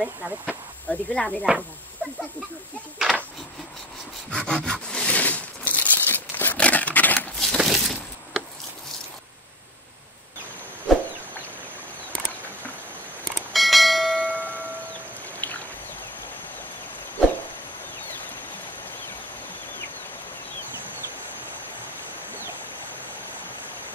Đấy làm đấy. Ờ thì cứ làm đi làm đi.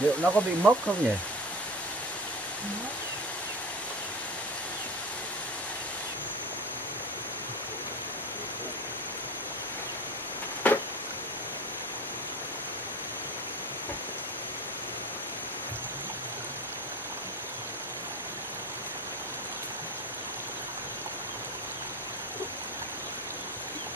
Liệu nó có bị mốc không nhỉ?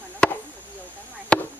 Mà nó cũng được nhiều cái ngoài hơn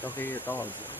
都可以当网子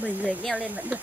10 người leo lên vẫn được.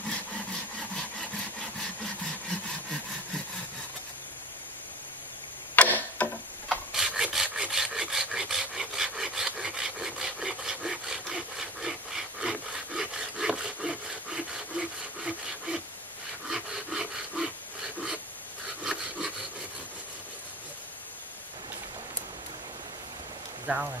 Dao này.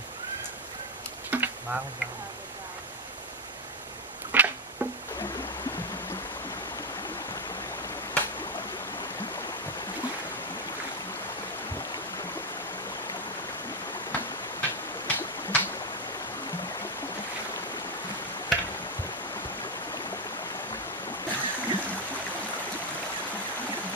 Ba con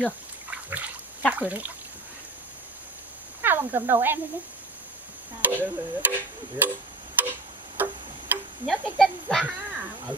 chưa? Chắc rồi đấy. Sao bằng cầm đầu em thế chứ? Nhớ cái chân ra. Phải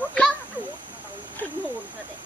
đi chơi. Kinh hồn thật đấy.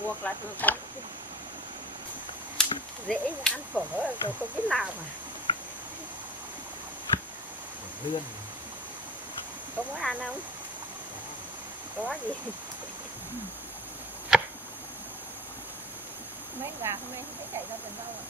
buộc là thường có dễ ăn phở rồi không biết làm mà Lươn. có muốn ăn không có gì mấy gà hôm nay thấy chạy ra gần đâu à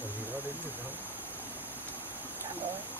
Bởi vì nó đến được đâu. cảm ơn.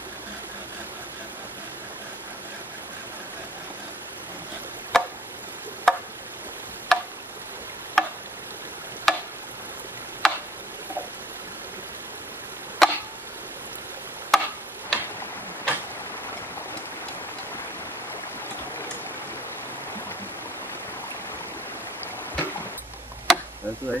Đấy, cứ ấy.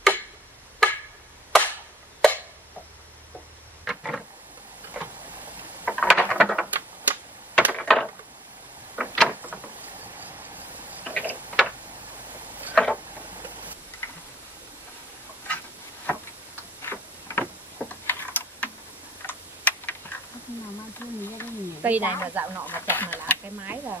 Cây này mà dạo nọ mà chặt mà lá cái mái là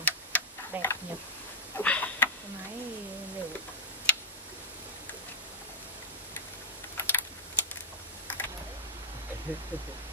đẹp nhỉ cái mái đều Tốt à?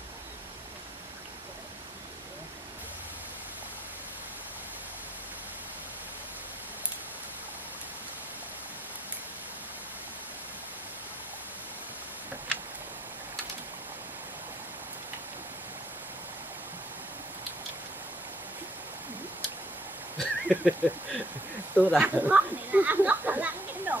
Tôi này. là ăn ngót là ăn cái nổ.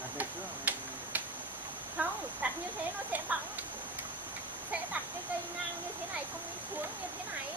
Đặt đây trước. không đặt như thế nó sẽ bắn sẽ đặt cái cây ngang như thế này không đi xuống như thế này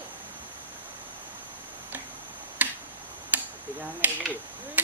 Thì ra đi. ừ.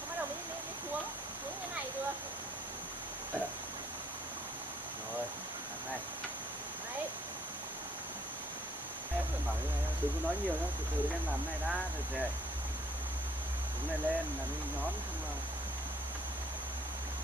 không bắt đầu đi, đi, đi xuống xuống như này được Rồi, đặt đây. đấy Em bảo đừng có nói nhiều nữa, từ từ em làm này đã, rồi rồi. Đứng này lên, là mình nhón không mà.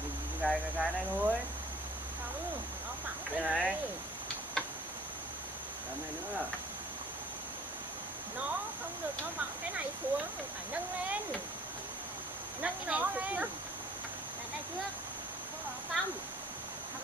Mình gài gài gài này thôi. không nó bắn Đây này. Làm này nữa. nó không được nó bắn cái này xuống mình phải nâng lên nâng cái nó này xuống lên đặt đây trước không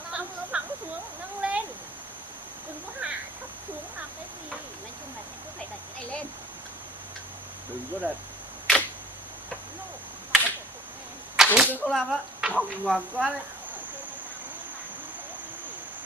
nó không nó bắn xuống nâng lên đừng có hạ thấp xuống làm cái gì nói chung là sẽ cứ phải đặt cái này lên Đừng có đặt. Ui, tôi không làm á. Hỏng ngoằng quá đấy.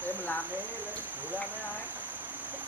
Để mà làm đi, lên. Thử làm đấy ai.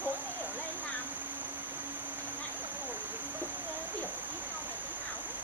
Xuống cái kiểu lên làm nãy mà ngồi thì không hiểu tí nào là tí nào hết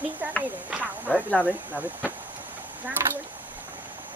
đi ra. đây để bảo Đấy, làm đi, làm đi. ra luôn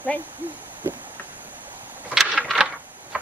lên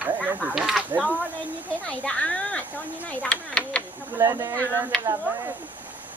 Đấy, đã lên thử bảo là Lên. cho lên như thế này đã cho như này đã này xong lên đi, lên đi làm đi.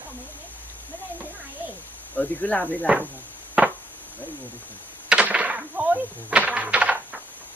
Xong mới mới mới lên thế này Ờ thì cứ làm đi, làm đi. Đấy, ngồi đi. làm thôi làm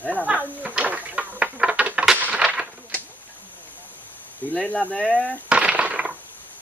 Đấy, làm bao nhiêu làm Thì lên làm đi.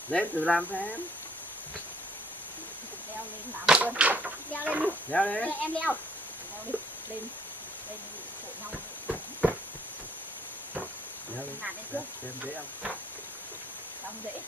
Lên thử làm xem. leo lên làm luôn leo lên đi Leo. Đây là em leo leo đi lên lên nhau Leo đặt lên trước Xem dễ không? xong dễ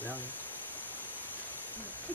Leo đi. thế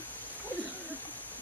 tham bên này được cái mắt bên này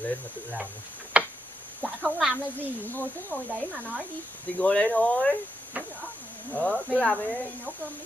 Lên mà tự làm đi. chả không làm là gì ngồi cứ ngồi đấy mà nói đi Thì ngồi đấy thôi. Ờ, cứ làm đi. về nấu cơm đi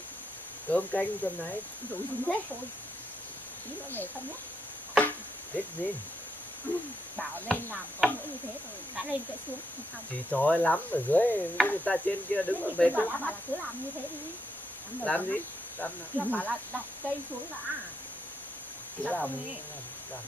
Cơm canh cơm đấy. rủi gì thế thôi tí nữa về không nhé Biết gì. Bảo lên làm có mỗi như thế rồi đã lên sẽ xuống không xong. Chỉ trói lắm ở dưới người ta trên kia đứng ở thì về cứ bảo cứ là cứ làm như thế đi. Làm cho gì? Làm là bảo là đặt cây xuống đã. Cứ Là làm. đi. Làm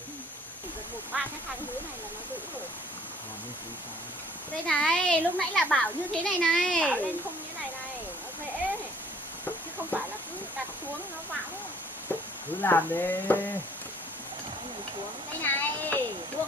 một ba cái thang dưới này là nó giữ rồi. Làm đây này lúc nãy là bảo như thế này này. Bảo lên không như này này nó dễ. Chứ không phải là cứ đặt xuống nó vãng. Cứ làm đi. xuống. Đây này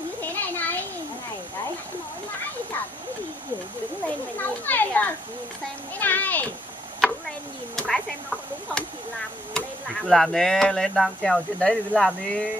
như thế này này. Cái này đấy. Nói mãi chả thấy gì. Hiểu đứng lên Nóng nhìn lên cái kìa. Nhìn xem. Đây này. Đứng lên nhìn một cái xem nó có đúng không? Thì làm lên Thì làm. cứ làm đi, lên đang treo trên đấy thì cứ làm đi.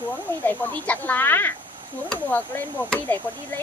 xuống đi để còn đi chặt lá. Xuống buộc lên buộc đi để còn đi lấy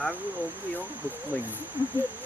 tháng ốm yếu bực mình.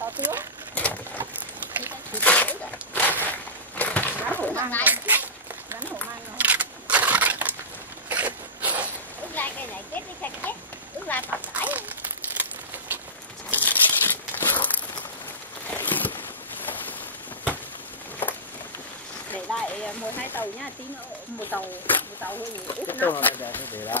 tí nữa một tàu một tàu thôi nhỉ? Cái.